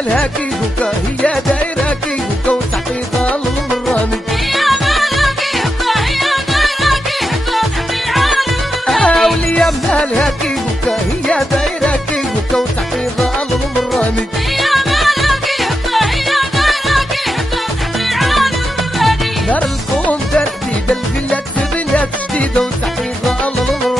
الهاكي دوكا هي دايره كي دوكا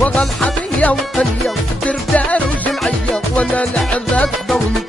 وغا الحضية وقنية دردار وجمعية وأنا لعبة ضوني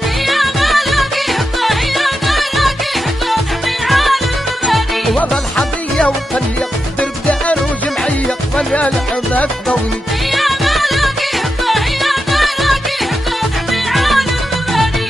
وغا الحضية وقنية دردار وجمعية وأنا لعبة ضوني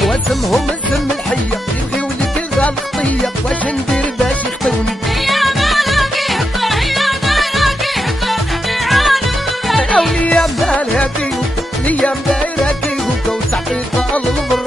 واسمهم اسم الحية يبغي لي في واش ندير ليا مدايرة كيغوكا وسعطيك الله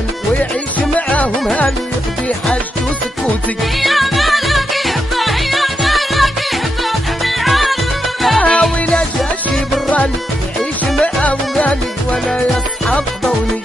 هل ويعيش معاهم هل يقضي حاجته سكوتي يا مالكي يا مالكي طالع ويلا جاشي بالرن يعيش معاهم هل ولا يصحى بضوني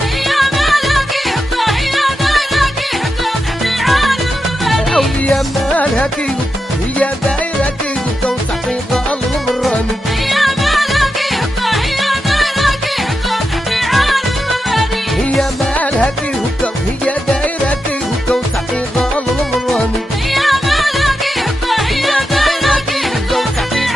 है कि हुक्म ही